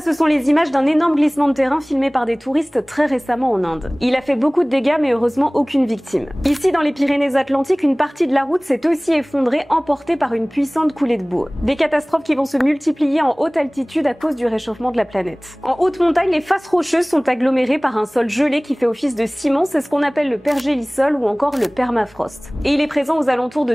Ce sont les images d'un énorme glissement de terrain filmé par des touristes très récemment en Inde. Il a fait beaucoup de dégâts, mais heureusement aucune victime. Ici, dans les Pyrénées-Atlantiques, une partie de la route s'est aussi effondrée, emportée par une puissante coulée de boue. Des catastrophes qui vont se multiplier en haute altitude à cause du réchauffement de la planète. En haute montagne, les faces rocheuses sont agglomérées par un sol gelé qui fait office de ciment, c'est ce qu'on appelle le pergélisol ou encore le permafrost. Et il est présent aux alentours de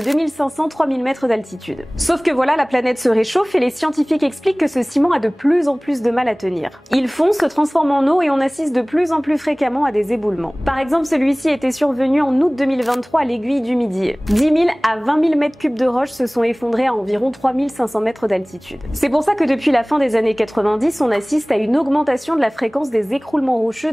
2500-3000 mètres d'altitude. Sauf que voilà, la planète se réchauffe et les scientifiques expliquent que ce ciment a de plus en plus de mal à tenir. Il fond, se transforme en eau et on assiste de plus en plus fréquemment à des éboulements. Par exemple, celui-ci était survenu en août 2023 à l'aiguille du Midi. 10 000 à 20 000 mètres cubes de roches se sont effondrés à environ 3500 mètres d'altitude. C'est pour ça que depuis la fin des années 90, on assiste à une augmentation de la fréquence des écroulements rocheux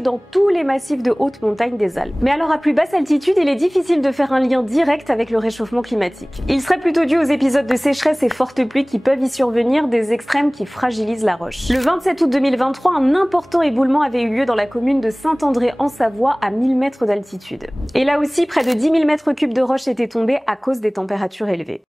dans tous les massifs de haute montagne des Alpes. Mais alors à plus basse altitude, il est difficile de faire un lien direct avec le réchauffement climatique. Il serait plutôt dû aux épisodes de sécheresse et fortes pluies qui peuvent y survenir, des extrêmes qui fragilisent la roche. Le 27 août 2023, un important éboulement avait eu lieu dans la commune de Saint-André en Savoie à 1000 mètres d'altitude. Et là aussi, près de 10 000 mètres cubes de roche étaient tombés à cause des températures élevées.